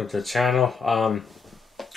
welcome to the channel. Um,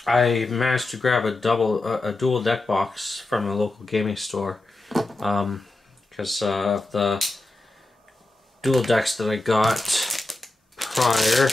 I managed to grab a double, a, a dual deck box from a local gaming store because um, uh, the dual decks that I got prior.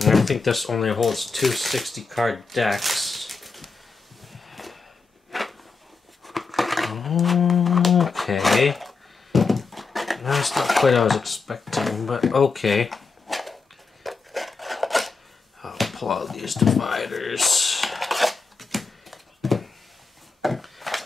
And I think this only holds two 60 card decks. Okay. That's not quite what I was expecting, but okay. I'll pull out these dividers.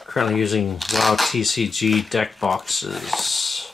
Currently using WoW TCG deck boxes.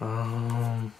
Um,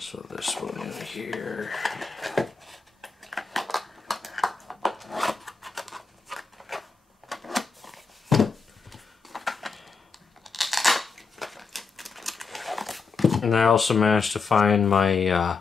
so this one in here. And I also managed to find my uh,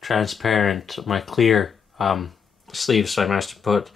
transparent, my clear um, sleeve. So I managed to put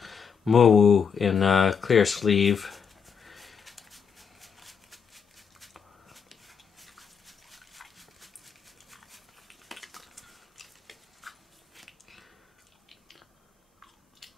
Mowu in a clear sleeve.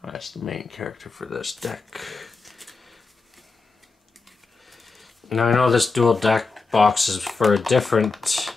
That's the main character for this deck. Now I know this dual deck box is for a different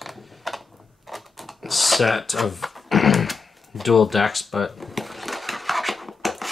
set of dual decks, but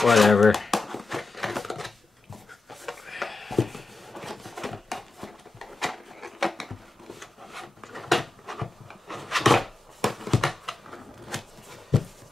whatever.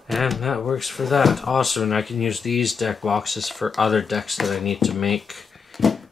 And that works for that. Awesome, and I can use these deck boxes for other decks that I need to make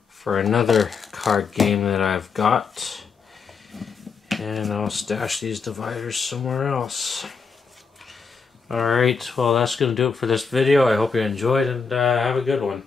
for another card game that I've got. And I'll stash these dividers somewhere else. Alright, well that's going to do it for this video. I hope you enjoyed and uh, have a good one.